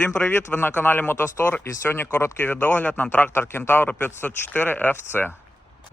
Всім привіт! Ви на каналі Мотостор і сьогодні короткий відеогляд на трактор Кентавр 504 FC.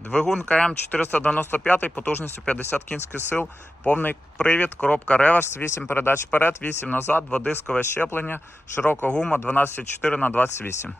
Двигун КМ 495 потужністю 50 кінських сил, повний привід, коробка реверс, 8 передач вперед, 8 назад, дводискове щеплення, широка гума 12,4 на 28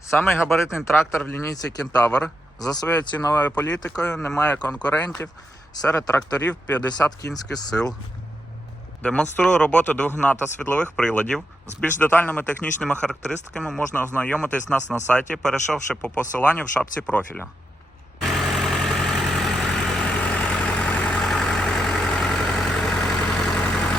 Самий габаритний трактор в лінійці Кентавр. За своєю ціновою політикою немає конкурентів. Серед тракторів 50 кінських сил. Демонструю роботу двигуна та світлових приладів. З більш детальними технічними характеристиками можна ознайомитись нас на сайті, перейшовши по посиланню в шапці профілю.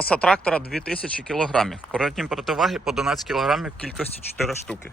Маса трактора 2000 кг. Передні противаги по 12 кг в кількості 4 штуки.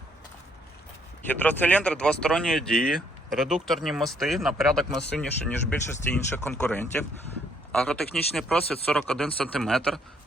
Гідроциліндр двосторонньої дії, редукторні мости на порядок масивніше, ніж більшості інших конкурентів. Агротехнічний просвіт 41 см.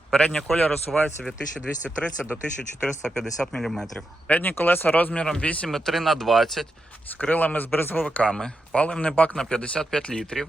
Переднє колія розсувається від 1230 до 1450 мм. Передні колеса розміром 8,3 на 20 з крилами з бризговиками. Паливний бак на 55 літрів.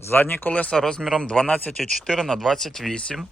Задні колеса розміром 12,4 на 28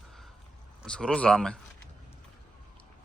з грузами.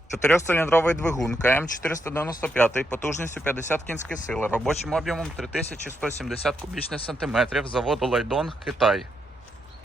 Чотирьохциліндровий двигун КМ495 потужністю 50 кінських сил, робочим об'ємом 3170 кубічних сантиметрів заводу Лайдонг, Китай.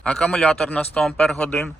Акумулятор на 100 Ампер годин,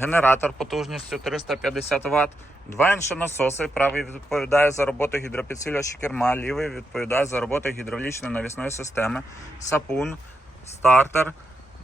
генератор потужністю 350 Вт, два іншонасоси. Правий відповідає за роботу гідропідсилювача керма, лівий відповідає за роботу гідравлічної навісної системи, сапун, стартер,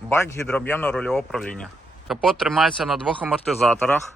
бак гідрооб'ємного рульового управління. Капот тримається на двох амортизаторах,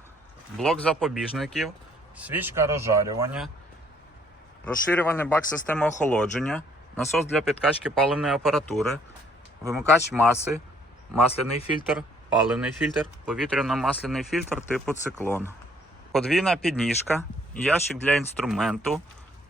блок запобіжників, свічка розжарювання, розширюваний бак системи охолодження, насос для підкачки паливної апаратури, вимикач маси, масляний фільтр, паливний фільтр, повітряно-масляний фільтр типу циклон. Подвійна підніжка, ящик для інструменту,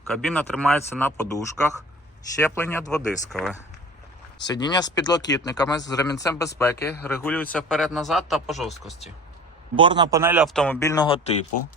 кабіна тримається на подушках, щеплення дводискове. Сидіння з підлокітниками з ремінцем безпеки регулюються вперед-назад та по жорсткості. Борна панель автомобільного типу.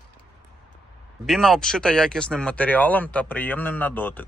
Біна обшита якісним матеріалом та приємним на дотик.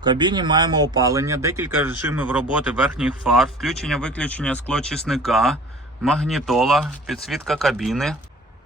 В кабіні маємо опалення, декілька режимів роботи верхніх фар, включення-виключення склочисника, магнітола, підсвітка кабіни,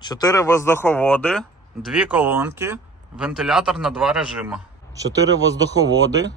4 воздуховоди, 2 колонки, вентилятор на 2 режими. 4 воздуховоди,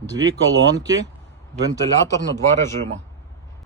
Дві колонки, вентилятор на два режими.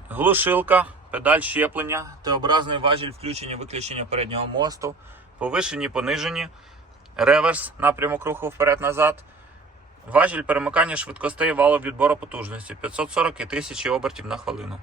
Глушилка, педаль щеплення, Т-образний важіль включення виключення переднього мосту, повишені, понижені, реверс, напрямок руху вперед-назад, важіль перемикання швидкостей валу відбору потужності 540 і 1000 обертів на хвилину.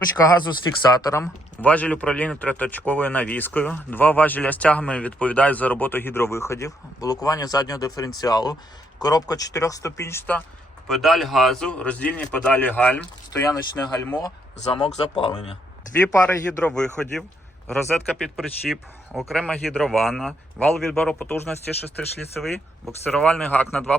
Ручка газу з фіксатором, важіль управління триточковою навіскою, два важеля з тягами відповідають за роботу гідровиходів, блокування заднього диференціалу, коробка чотирьохступінчата, педаль газу, роздільні педалі гальм, стояночне гальмо, замок запалення. Дві пари гідровиходів, розетка під причіп, окрема гідрованна, вал відбору потужності шестишліцевий, буксирувальний гак на два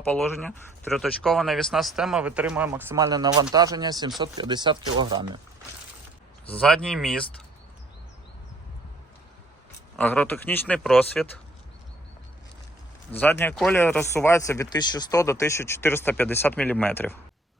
положення, трьоточкова навісна система витримує максимальне навантаження 750 кг. Задній міст, агротехнічний просвіт. Задня колія розсувається від 1100 до 1450 мм.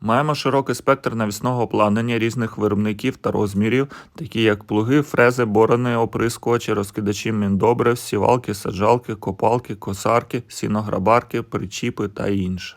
Маємо широкий спектр навісного обладнання різних виробників та розмірів, такі як плуги, фрези, борони, оприскувачі, розкидачі міндобрив, сівалки, саджалки, копалки, косарки, сінограбарки, причіпи та інше.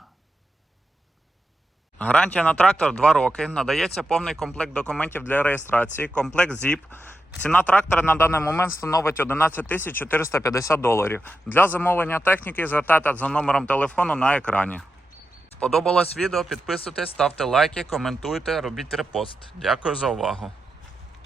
Гарантія на трактор 2 роки. Надається повний комплект документів для реєстрації, комплект ZIP. Ціна трактора на даний момент становить 11 тисяч 450 доларів. Для замовлення техніки звертайтеся за номером телефону на екрані. Сподобалось відео? Підписуйтесь, ставте лайки, коментуйте, робіть репост. Дякую за увагу.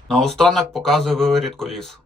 Наостанок показую виворіт коліс.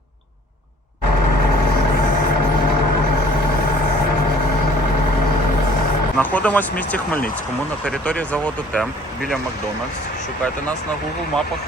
Знаходимось в місті Хмельницькому на території заводу Темп біля Макдональдс. Шукайте нас на Google мапах.